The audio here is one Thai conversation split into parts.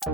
ดา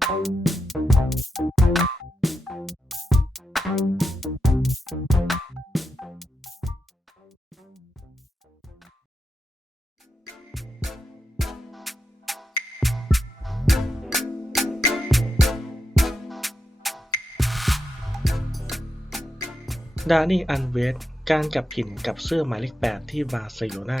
นี่ อันเวส การกลับถิ่นกับเสื้อหมายเลข 8 ที่บาร์เซโลนา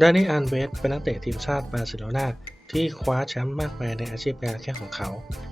ดานี่อันเวสเป็นนักเตะทีมชาติบาร์เซโลนาที่คว้าแชมป์มากมายในอาชีพงานแค่ของเขา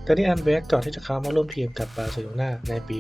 ดานี่อันเวสก่อนที่จะเข้ามาร่วมทีมกับบาร์เซโลนาในปี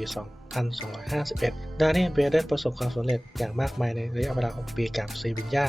2251 ดานี่อันเวสได้ประสบความสำเร็จอย่างมากมายในระยะเวลา 6 ปีกับเซวิลยา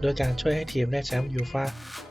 โดยการช่วยให้ทีมได้แชมป์ยูฟ่า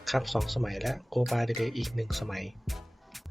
คัพ 2 สมัย และโกปาเดเรย์อีก 1 สมัย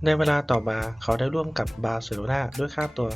ในเวลาต่อมาเขาได้ร่วมกับบาร์เซโลนาด้วยค่าตัว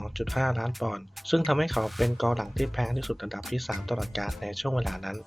32.5 ล้านปอนด์ ซึ่งทำให้เขาเป็นกองหลังที่แพงที่สุดอันดับที่ 3 ตลอดกาลในช่วงเวลานั้น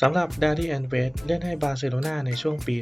สำหรับดาร์ดี้แอนเวสเล่นให้บาร์เซโลนาในช่วงปี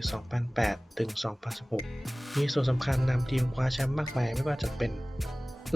2008 ถึง 2016 มีส่วนสำคัญนำทีมคว้าแชมป์มากมายไม่ว่าจะเป็น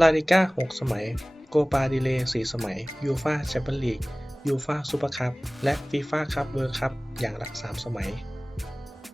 ลาลิก้า 6 สมัย โกปาดิเล 4 สมัย ยูฟาแชมเปี้ยนลีก ยูฟาซูเปอร์คัพ และฟีฟ่าคัพเวิลด์คัพ อย่างหลัก 3 สมัย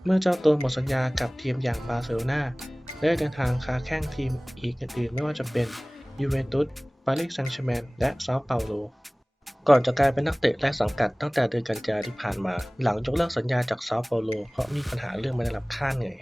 เมื่อเจ้าตัวหมดสัญญากับทีมอย่างบาร์เซโลนาได้เดินทางค้าแข่งทีมอีกอื่นๆไม่ว่าจะเป็นยูเวนตุส ปารีสแซงต์แชร์แมงและเซาเปาโล ก่อนจะกลายเป็นนักเตะและสังกัดตั้งแต่เดือนกันยายนที่ผ่านมา หลังยกเลิกสัญญาจากเซาท์เปโลเพราะมีปัญหาเรื่องไม่ได้รับค่าเหนื่อย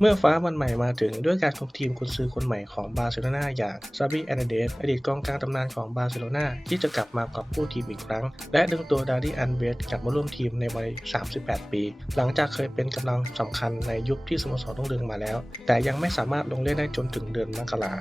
เมื่อฟ้าวันใหม่มาถึงด้วยการคุมทีมกุนซือคนใหม่ของบาร์เซโลนาอย่างซาบิแอนเดสอดีตกองกลางตำนานของบาร์เซโลนาที่จะกลับมากอบกู้ทีมอีกครั้ง และดึงตัวดาร์ดี้อันเวสกลับมาร่วมทีมในวัย 38 ปี หลังจากเคยเป็นกำลังสำคัญในยุคที่สโมสรต้องเรืองมาแล้ว แต่ยังไม่สามารถลงเล่นได้จนถึงเดือนมกรา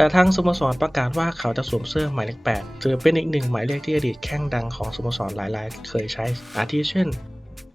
แต่ทางสโมสรประกาศว่าเขาจะสวมเสื้อหมายเลข 8 ถือเป็นอีกหนึ่งหมายเลขที่อดีตแข้งดังของสโมสรหลายรายเคยใช้ อาทิเช่น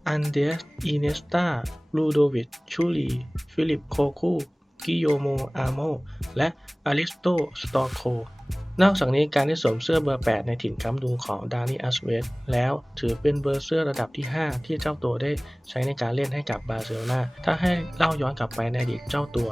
อันเดสอิเนสตาลูโดวิชชูลี ฟิลิปโคคูกิโยโม อาโม และอริสโต สตอโคนอกจากนี้การที่สวมเสื้อเบอร์ 8 ในถิ่นค้ำดูของดานิอัสเวสแล้วถือเป็นเบอร์เสื้อระดับที่ 5 ที่เจ้าตัวได้ใช้ในการเล่นให้กับบาร์เซโลนาถ้าให้เล่าย้อนกลับไปในอดีตเจ้าตัว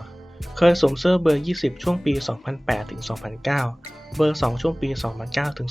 เคยสวมเสื้อเบอร์ 20 ช่วงปี 2008 ถึง 2009 เบอร์ 2 ช่วงปี 2009 ถึง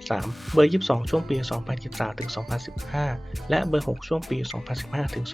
2013 เบอร์ 22 ช่วงปี 2013 ถึง 2015 และเบอร์ 6 ช่วงปี 2015 ถึง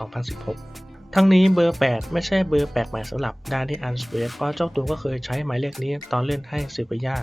2016 ทั้งนี้เบอร์ 8 ไม่ใช่เบอร์แปลกใหม่สำหรับดานิอันสเวสเพราะเจ้าตัวก็เคยใช้หมายเลขนี้ตอนเล่นให้ซิเบียา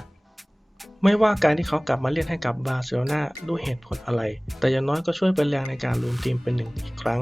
ไม่ว่าการที่เขากลับมาเล่นให้กับบาร์เซโลนาด้วยเหตุผลอะไร แต่อย่างน้อยก็ช่วยเป็นแรงในการรวมทีมเป็นหนึ่งอีกครั้ง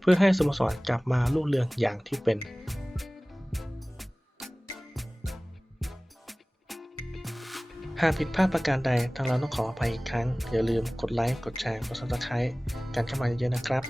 เพื่อให้สโมสรกลับมาลุ่งเรืองอย่างที่เป็น หากผิดพลาดประการใดทางเราต้องขออภัยอีกครั้ง อย่าลืมกดไลค์ กดแชร์ กด subscribe กันเข้ามาเยอะๆนะครับ